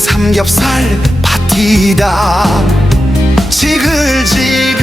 삼겹살 파티다. 지글지글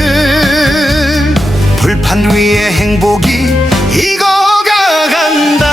불판 위에 행복이 익어가 간다.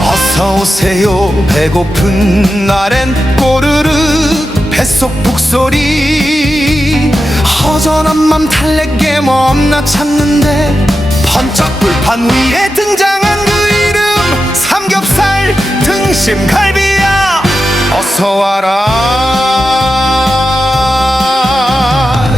어서 오세요 배고픈 날엔 꼬르르 뱃속 북소리. 허전한 맘 탈레게 뭐 없나 찾는데 번쩍 불판 위에 등장 등심 갈비야. 어서 와라.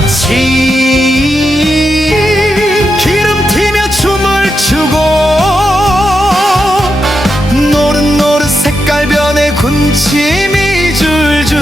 지 기름 튀며 춤을 추고 노릇노릇 색깔 변해 군침이 줄줄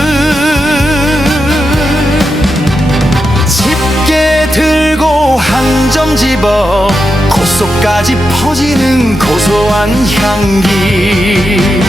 집게 들고 한 점 집어 콧속까지 퍼지는 고소한 향기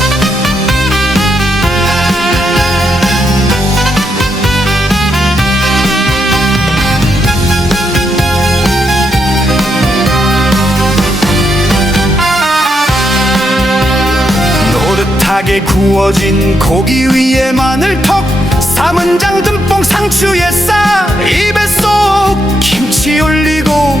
노릇하게 구워진 고기 위에 마늘턱 삼은장 듬뽕 상추에 싸 입에 쏙 김치 올리고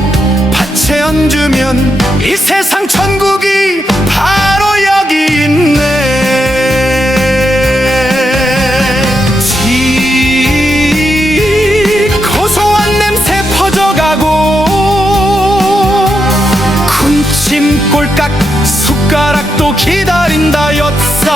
파채 얹으면 이 세상 천국이 바 꼴깍 숟가락도 기다린다 였어.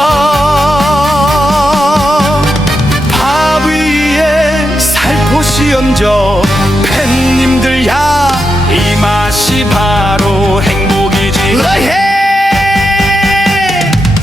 밥 위에 살포시 얹어 팬님들 야 이 맛이 바로 행복이지. 으헤!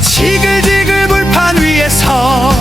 지글지글 불판 위에서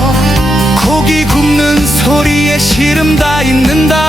고기 굽는 소리에 시름 다 있는다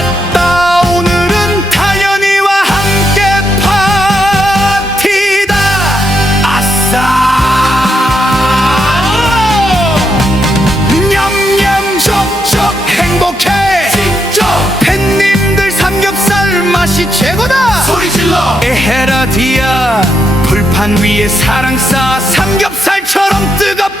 최고다 소리 질러. 에헤라디아 불판 위에 사랑싸 삼겹살처럼 뜨겁다